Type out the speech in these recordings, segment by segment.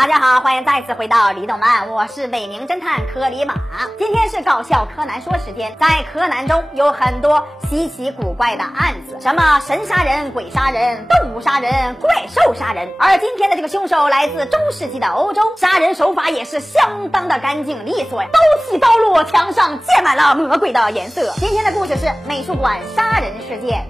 大家好，欢迎再次回到李动漫，我是伪名侦探柯里马。今天是搞笑柯南说时间，在柯南中有很多稀奇古怪的案子，什么神杀人、鬼杀人、动物杀人、怪兽杀人。而今天的这个凶手来自中世纪的欧洲，杀人手法也是相当的干净利索呀，刀起刀落，墙上溅满了魔鬼的颜色。今天的故事是美术馆杀人事件。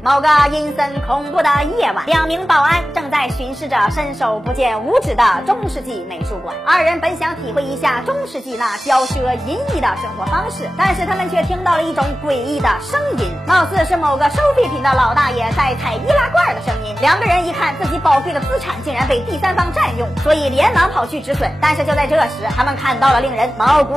某个阴森恐怖的夜晚，两名保安正在巡视着伸手不见五指的中世纪美术馆。二人本想体会一下中世纪那骄奢淫逸的生活方式，但是他们却听到了一种诡异的声音，貌似是某个收废品的老大爷在踩易拉罐的声音。两个人一看自己宝贵的资产竟然被第三方占用，所以连忙跑去止损。但是就在这时，他们看到了令人毛骨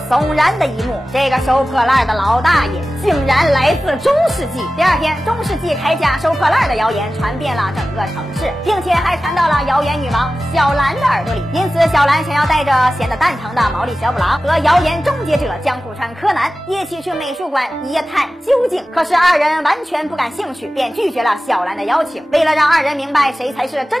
悚然的一幕：这个收破烂的老大爷竟然来自中世纪。第二天，中世纪铠甲收破烂的谣言传遍了整个城市，并且还传到了谣言女王小兰的耳朵里。因此，小兰想要带着闲得蛋疼的毛利小五郎和谣言终结者江户川柯南一起去美术馆一探究竟。可是二人完全不感兴趣，便拒绝了小兰的邀请。为了让二人明白谁才是真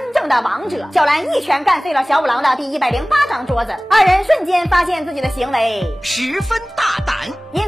正的王者，小兰一拳干碎了小五郎的第一百零八张桌子。二人瞬间发现自己的行为十分大胆，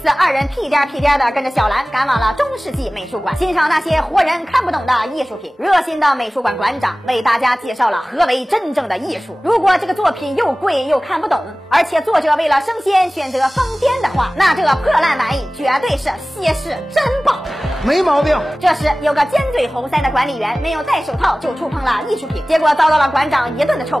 此二人屁颠屁颠的跟着小兰赶往了中世纪美术馆，欣赏那些活人看不懂的艺术品。热心的美术馆馆长为大家介绍了何为真正的艺术。如果这个作品又贵又看不懂，而且作者为了升仙选择疯癫的话，那这破烂玩意绝对是稀世珍宝。没毛病。这时，有个尖嘴猴腮的管理员没有戴手套就触碰了艺术品，结果遭到了馆长一顿的臭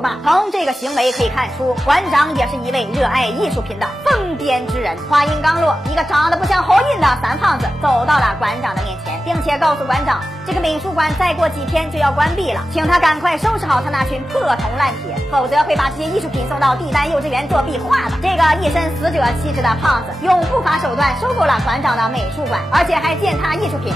骂。从这个行为可以看出，馆长也是一位热爱艺术品的疯癫之人。话音刚落，一个长得不像猴印的三胖子走到了馆长的面前，并且告诉馆长，这个美术馆再过几天就要关闭了，请他赶快收拾好他那群破铜烂铁，否则会把这些艺术品送到帝丹幼稚园做壁画的。这个一身死者气质的胖子，用不法手段收购了馆长的美术馆，而且还践踏艺术品。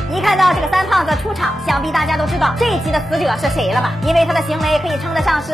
一看到这个三胖子出场，想必大家都知道这一集的死者是谁了吧？因为他的行为可以称得上是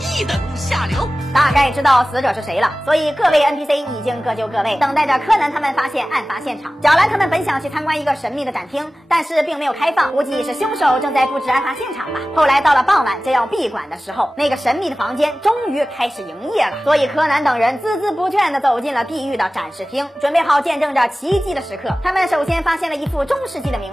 一等下流。大概知道死者是谁了，所以各位 NPC 已经各就各位，等待着柯南他们发现案发现场。小兰他们本想去参观一个神秘的展厅，但是并没有开放，估计是凶手正在布置案发现场吧。后来到了傍晚，将要闭馆的时候，那个神秘的房间终于开始营业了。所以柯南等人孜孜不倦地走进了地狱的展示厅，准备好见证着奇迹的时刻。他们首先发现了一幅中世纪的名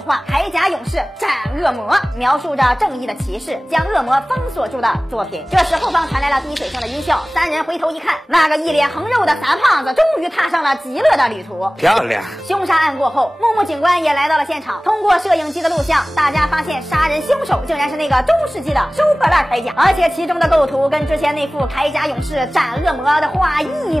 画《铠甲勇士斩恶魔》，描述着正义的骑士将恶魔封锁住的作品。这时后方传来了滴水声的音效，三人回头一看，那个一脸横肉的傻胖子终于踏上了极乐的旅途。漂亮。凶杀案过后，木木警官也来到了现场。通过摄影机的录像，大家发现杀人凶手竟然是那个中世纪的收破烂铠甲，而且其中的构图跟之前那副铠甲勇士斩恶魔的画一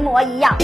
模一样。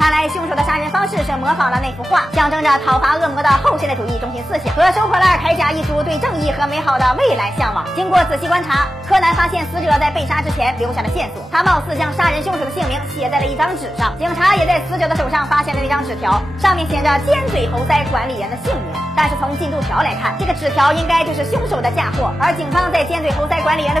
看来凶手的杀人方式是模仿了那幅画，象征着讨伐恶魔的后现代主义中心思想和收破烂铠甲一族对正义和美好的未来向往。经过仔细观察，柯南发现死者在被杀之前留下的线索，他貌似将杀人凶手的姓名写在了一张纸上。警察也在死者的手上发现了那张纸条，上面写着尖嘴猴腮管理员的姓名。但是从进度条来看，这个纸条应该就是凶手的嫁祸。而警方在尖嘴猴腮管理员的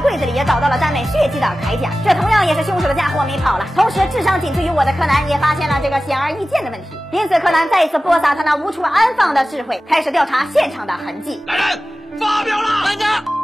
柜子里也找到了沾满血迹的铠甲，这同样也是凶手的嫁祸没跑了。同时，智商仅次于我的柯南也发现了这个显而易见的问题，因此柯南再一次播撒他那无处安放的智慧，开始调查现场的痕迹。来人，发表了。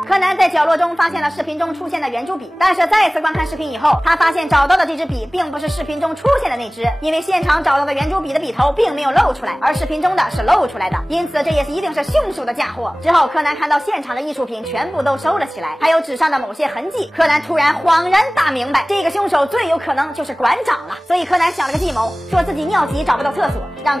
柯南在角落中发现了视频中出现的圆珠笔，但是再次观看视频以后，他发现找到的这支笔并不是视频中出现的那支，因为现场找到的圆珠笔的笔头并没有露出来，而视频中的是露出来的，因此这也是一定是凶手的嫁祸。之后，柯南看到现场的艺术品全部都收了起来，还有纸上的某些痕迹，柯南突然恍然大明白，这个凶手最有可能就是馆长了。所以柯南想了个计谋，说自己尿急找不到厕所，让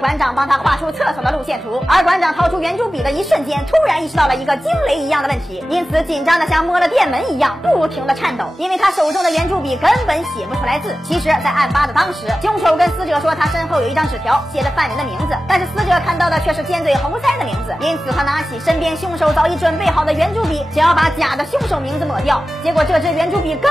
馆长帮他画出厕所的路线图。而馆长掏出圆珠笔的一瞬间，突然意识到了一个惊雷一样的问题，因此。紧张的像摸了电门一样，不停的颤抖，因为他手中的圆珠笔根本写不出来字。其实，在案发的当时，凶手跟死者说他身后有一张纸条，写着犯人的名字，但是死者看到的却是尖嘴猴腮的名字，因此他拿起身边凶手早已准备好的圆珠笔，想要把假的凶手名字抹掉。结果这支圆珠笔根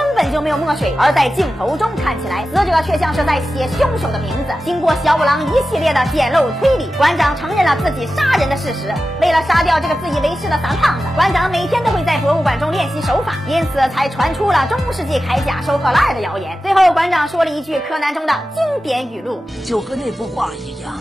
本就没有墨水，而在镜头中看起来，死者却像是在写凶手的名字。经过小五郎一系列的简陋推理，馆长承认了自己杀人的事实。为了杀掉这个自以为是的三胖子，馆长每天都会在。博物馆中练习手法，因此才传出了中世纪铠甲收破烂的谣言。最后，馆长说了一句柯南中的经典语录：“就和那幅画一样，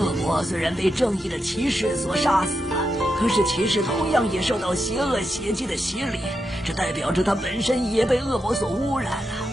恶魔虽然被正义的骑士所杀死了，可是骑士同样也受到邪恶邪气的洗礼，这代表着他本身也被恶魔所污染了。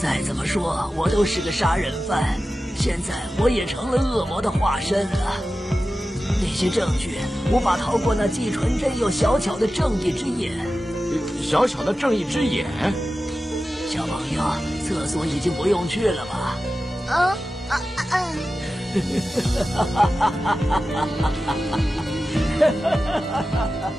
再怎么说，我都是个杀人犯，现在我也成了恶魔的化身了。那些证据无法逃过那既纯真又小巧的正义之眼。小小的正义之眼，小朋友，厕所已经不用去了吧？嗯嗯嗯。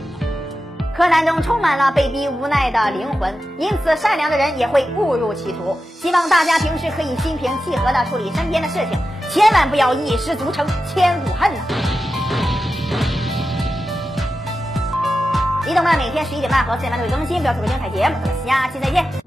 柯南中充满了被逼无奈的灵魂，因此善良的人也会误入歧途。希望大家平时可以心平气和的处理身边的事情，千万不要一失足成千古恨呐！李动漫每天十一点半和四点半都会更新，不要错过精彩节目。咱们下期再见。